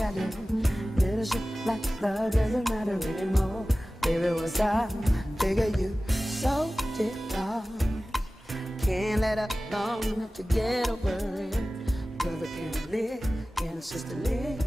shadow. Little shit like love doesn't matter anymore. Baby, what's up? Figure you so did wrong. Can't let up long enough to get over it. Brother can't live, and a sister live.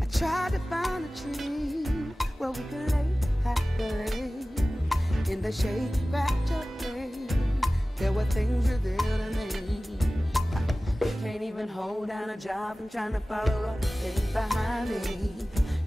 I tried to find a tree where we could lay happily in the shade, wrapped up in. There were things revealed to me. Even hold down a job and trying to follow up things behind me.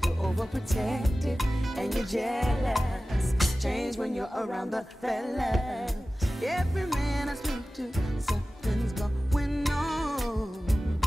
You're overprotected and you're jealous. Change when you're around the fellas. Every man I speak to, something's going on.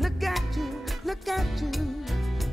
Look at you, look at you,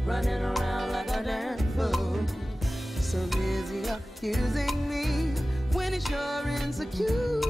running around like a damn fool. So busy accusing me when it's your insecure.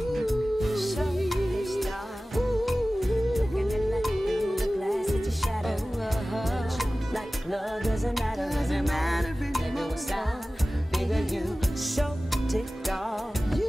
Bigger you, so ticked off. You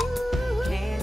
can't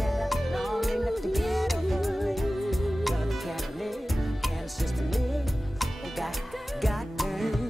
long enough to get. Love can't live, can't live.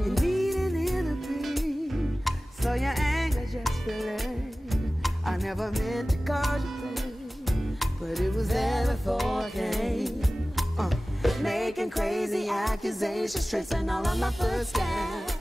You need an enemy, so your anger just feeling. I never meant to cause you pain, but it was there before it came. Uh, making crazy accusations, tracing all of my footsteps.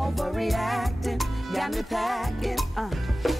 Overreacting, got me packing. Uh,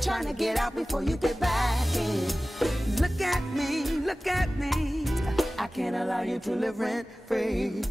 trying to get out before you get back in. Look at me, look at me. I can't allow you to live rent free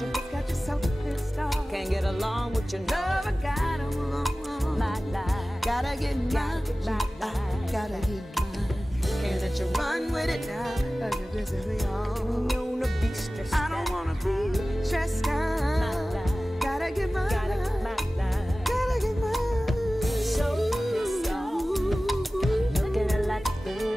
you? Got you so pissed off. Can't get along with your gotta move on. My life. Gotta get mine. My life. Gotta get mine. Can't let you run with it now. Cause you're pissing me off. You wanna be stressed I don't wanna be stressed out. Gotta get mine. Gotta get. Gotta mine. So pissed off. Looking at life through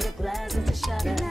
the glass, it's a shadow.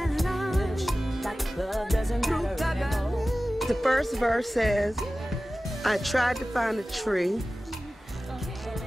The first verse says, I tried to find a tree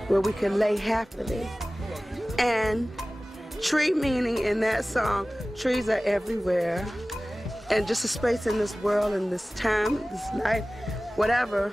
where we could lay happily. And tree meaning in that song, trees are everywhere. And just a space in this world and this time, this life, whatever,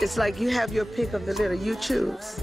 it's like you have your pick of the litter, you choose.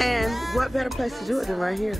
And what better place to do it than right here?